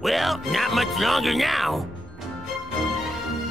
Well, not much longer now.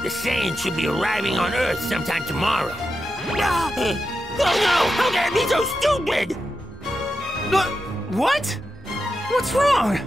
The Saiyans should be arriving on Earth sometime tomorrow. Ah! Oh no! How can I be so stupid? Uh, what? What's wrong?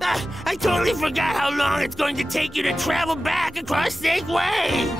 Ah, I totally forgot how long it's going to take you to travel back across Snake Way!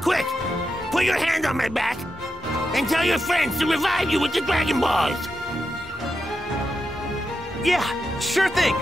Quick! Put your hand on my back and tell your friends to revive you with the Dragon Balls! Yeah, sure thing.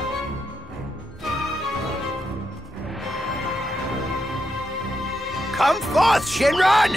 Come forth, Shenron!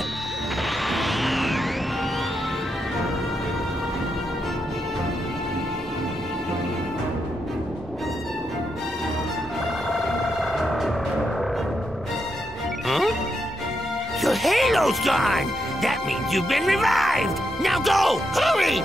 Huh? Your halo's gone! That means you've been revived! Now go! Hurry!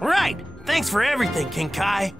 Right! Thanks for everything, King Kai.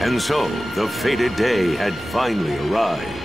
And so, the fated day had finally arrived.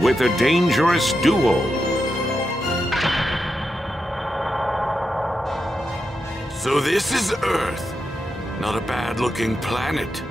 With a dangerous duo. So this is Earth. Not a bad-looking planet.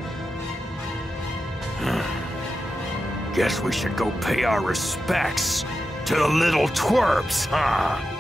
Guess we should go pay our respects to the little twerps, huh?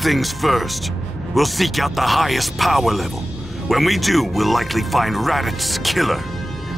Things first, we'll seek out the highest power level. When we do, we'll likely find Raditz' killer.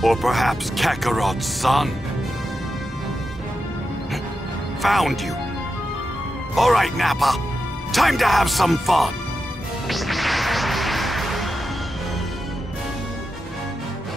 Or perhaps Kakarot's son. Found you. All right, Nappa. Time to have some fun.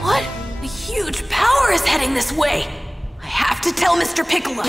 What? A huge power is heading this way! I have to tell Mr. Piccolo!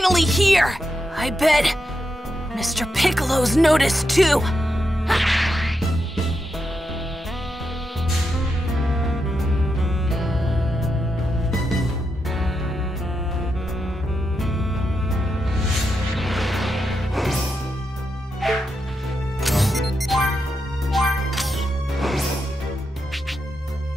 Finally here! I bet Mr. Piccolo's noticed too!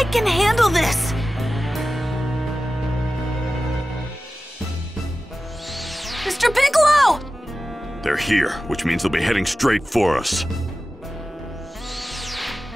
I can handle this! Mr. Piccolo! They're here, which means they'll be heading straight for us.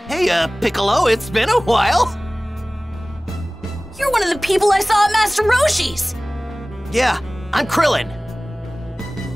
Hey, uh, Piccolo, it's been a while. You're one of the people I saw at Master Roshi's! Yeah, I'm Krillin.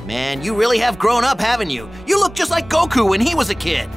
Man, you really have grown up, haven't you? You look just like Goku when he was a kid.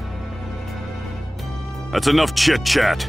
That's enough chit chat.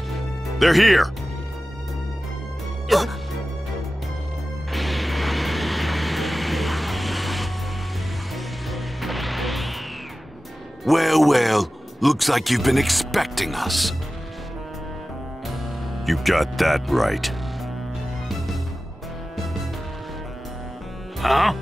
They're here. Well, well, looks like you've been expecting us. You got that right. Huh?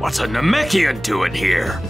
What's a Namekian doing here?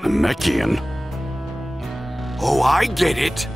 Namekian? Oh, I get it.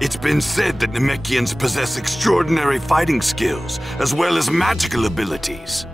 It's been said that Namekians possess extraordinary fighting skills, as well as magical abilities.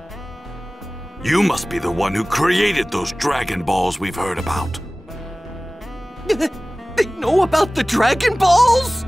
You must be the one who created those Dragon Balls we've heard about. They know about the Dragon Balls?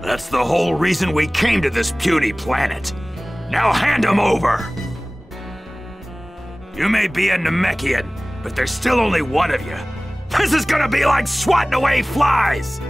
That's the whole reason we came to this puny planet. Now hand them over! You may be a Namekian, but there's still only one of you. This is gonna be like swatting away flies!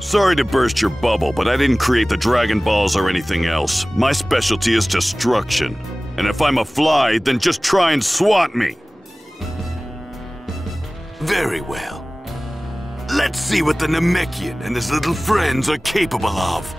Sorry to burst your bubble, but I didn't create the Dragon Balls or anything else. My specialty is destruction. And if I'm a fly, then just try and swat me. Very well. Let's see what the Namekian and his little friends are capable of.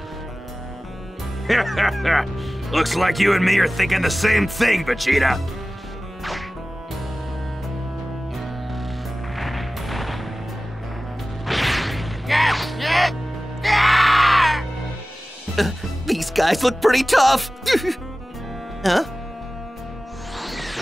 Looks like you and me are thinking the same thing, Vegeta. These guys look pretty tough. huh?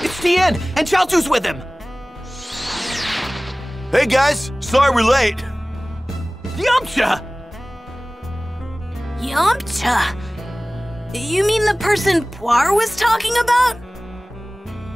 It's Tien, and Chaozu's with him. Hey guys, sorry we're late. Yamcha! Yamcha! You mean the person Poir was talking about?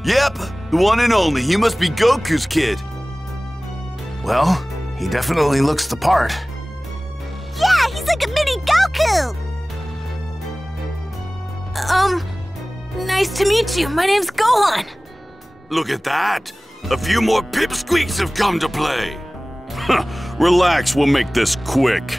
Yep, the one and only. He must be Goku's kid. Well, he definitely looks the part. Yeah, he's like a mini Goku! Um, nice to meet you. My name's Gohan. Look at that! A few more pipsqueaks have come to play! Relax, we'll make this quick.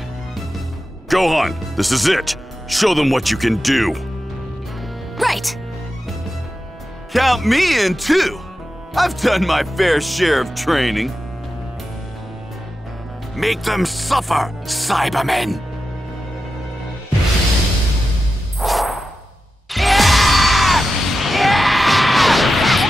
Gohan, this is it. Show them what you can do. Right. Count me in too. I've done my fair share of training. Make them suffer, Saibamen!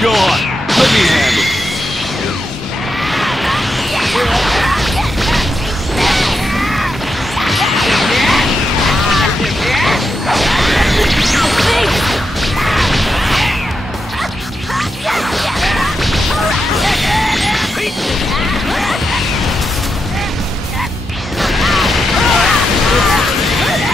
Gohan, let me handle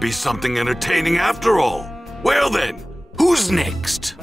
be something entertaining after all. Well then, who's next?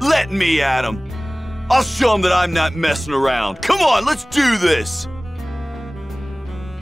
Let me at him. I'll show him that I'm not messing around. Come on, let's do this.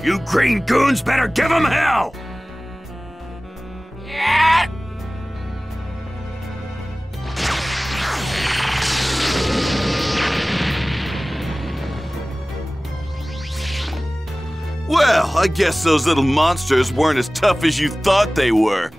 You green goons better give him hell! I guess those little monsters weren't as tough as you thought they were.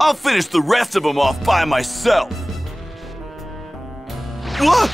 I'll finish the rest of them off by myself. What?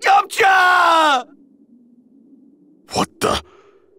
Yamcha! What the?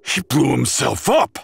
He blew himself up!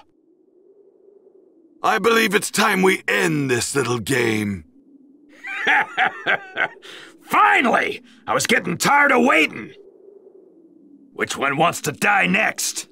I believe it's time we end this little game. Finally! I was getting tired of waiting. Which one wants to die next?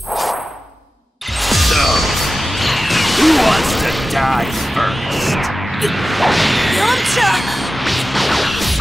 So, who wants to die first? Yamcha!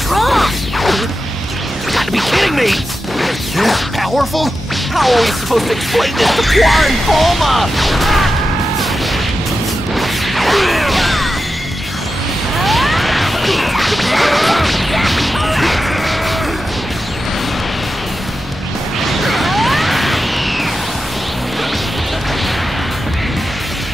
Strong! Be kidding me! This powerful? How are we supposed to explain this to and Bulma?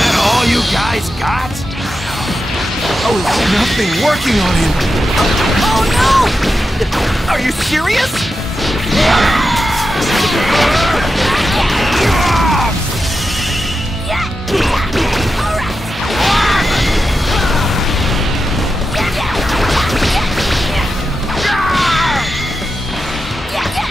That all you guys got? Oh, is nothing working on him. Oh no! Are you serious?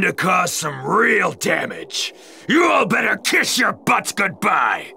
Time to cause some real damage. You all better kiss your butts goodbye.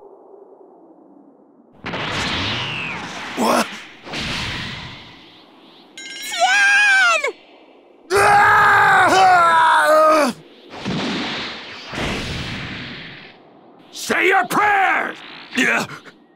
What? Tien! Say your prayers! Yeah.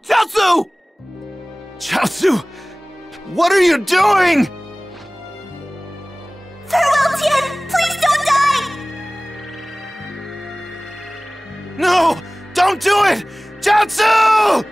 Chaozu! Chaozu! What are you doing? Don't do it! Chaozu!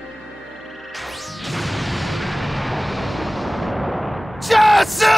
Chaozu!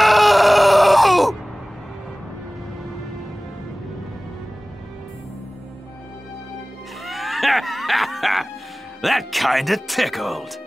That kinda tickled.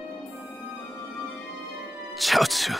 Chaozu,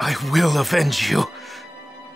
I will avenge you.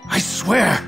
I swear.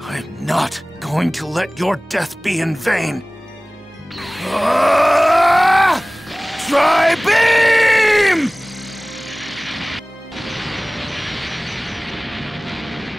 I'm not going to let your death be in vain. Ah! Tri-beam!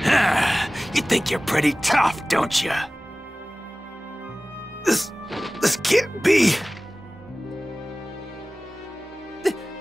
You think you're pretty tough, don't you? This, this can't be.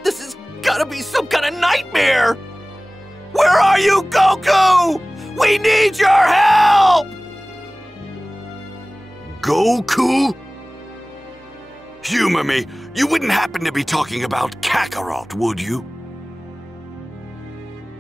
This has gotta be some kind of nightmare! Where are you, Goku? We need your help! Goku? Humor me, you wouldn't happen to be talking about Kakarot, would you?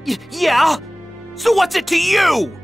Y- yeah? So what's it to you?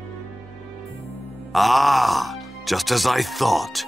Ah, just as I thought.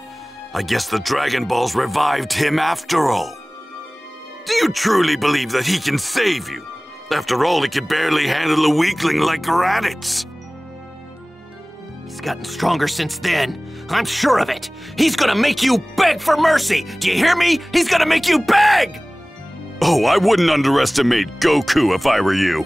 I guess the Dragon Balls revived him after all. Do you truly believe that he can save you? After all, he could barely handle a weakling like Raditz. He's gotten stronger since then. I'm sure of it. He's gonna make you beg for mercy. Do you hear me? He's gonna make you beg! Oh, I wouldn't underestimate Goku if I were you.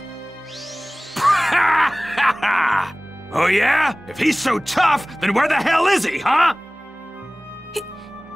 oh yeah? If he's so tough, then where the hell is he, huh?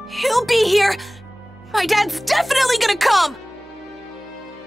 He'll be here! My dad's definitely gonna come!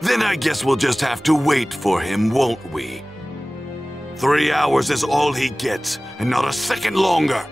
Then I guess we'll just have to wait for him, won't we? Three hours is all he gets, and not a second longer.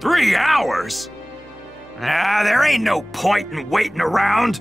Three hours? Ah, there ain't no point in waiting around.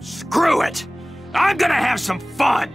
Screw it! I'm gonna have some fun!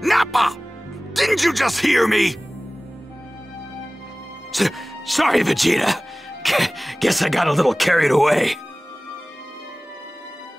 Nappa! Didn't you just hear me? S- sorry, Vegeta. G- guess I got a little carried away.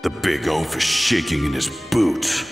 The big oaf is shaking in his boot.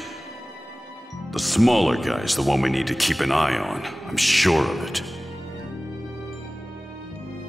The smaller guy's the one we need to keep an eye on. I'm sure of it.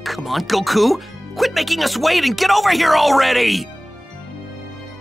Come on, Goku! Quit making us wait and get over here already!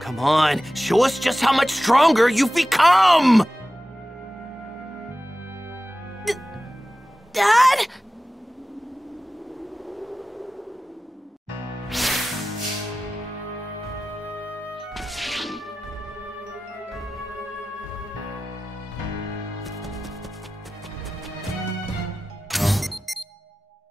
Come on, show us just how much stronger you've become! Dad?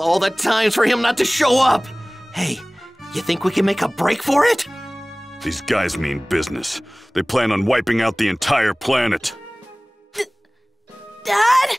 All the times for him not to show up. Hey, you think we can make a break for it? These guys mean business. They plan on wiping out the entire planet. Dad?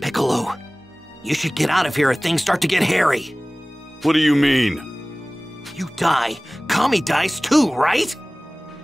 Piccolo, you should get out of here if things start to get hairy. What do you mean? You die, Kami dies too, right?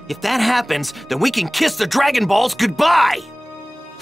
If that happens, then we can kiss the Dragon Balls goodbye!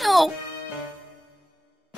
No.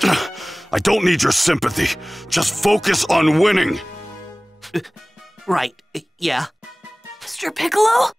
I don't need your sympathy. Just focus on winning. Right, yeah. Mr. Piccolo?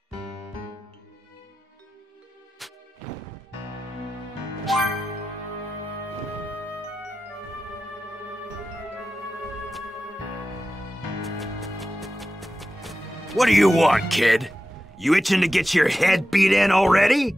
What do you want, kid? You itching to get your head beat in already?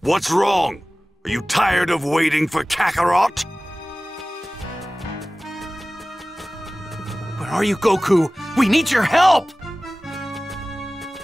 What's wrong? Are you tired of waiting for Kakarot? Where are you, Goku? We need your help!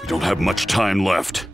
We don't have much time left.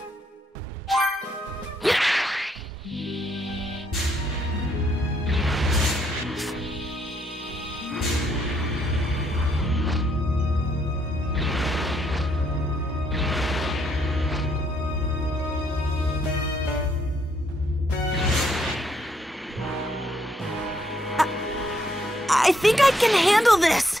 I can handle this.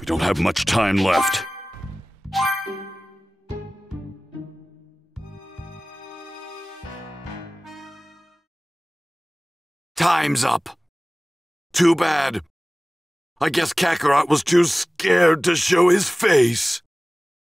We don't have much time left. Time's up. Too bad. I guess Kakarot was too scared to show his face.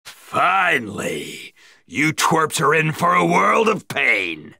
Finally! You twerps are in for a world of pain!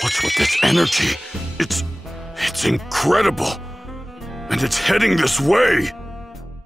What's with this energy? It's. it's incredible! And it's heading this way!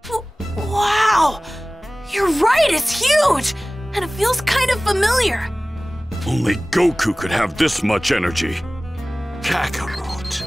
W- Wow! You're right, it's huge! And it feels kind of familiar. Only Goku could have this much energy. Kakarot.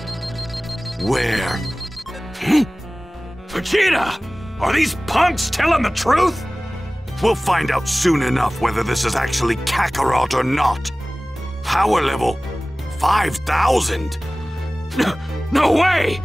Where? Hmm? Vegeta! Are these punks telling the truth? We'll find out soon enough whether this is actually Kakarot or not. Power level 5,000. No way!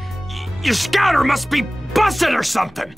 Your scouter must be busted or something!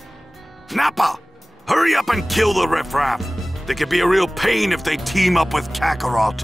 Nappa, hurry up and kill the riffraff. They could be a real pain if they team up with Kakarot.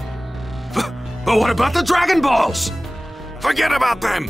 But what about the Dragon Balls? Forget about them!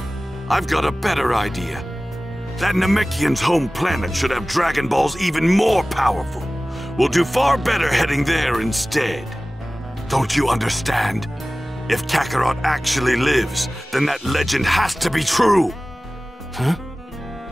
I've got a better idea. That Namekian's home planet should have Dragon Balls even more powerful. We'll do far better heading there instead. Don't you understand? If Kakarot actually lives, then that legend has to be true. Huh?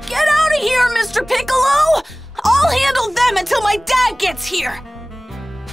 Get out of here, Mr. Piccolo! I'll handle them until my dad gets here!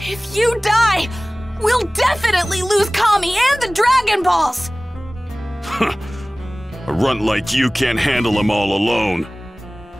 If you die, we'll definitely lose Kami and the Dragon Balls! A runt like you can't handle them all alone.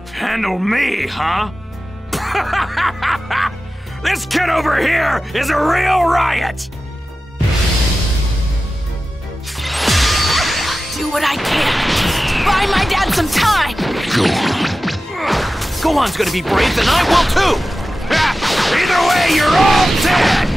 Handle me, huh? this kid over here is a real riot! Do what I can. Buy my dad some time! Gohan! Gohan's gonna be brave, and I will too! Either way, you're all dead!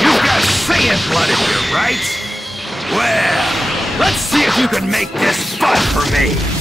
You've got Saiyan blood in you, right? Well, let's see if you can make this fun for me!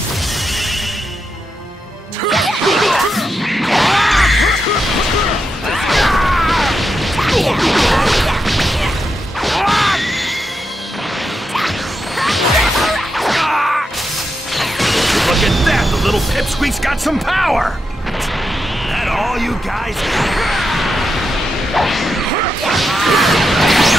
Some power!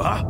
What?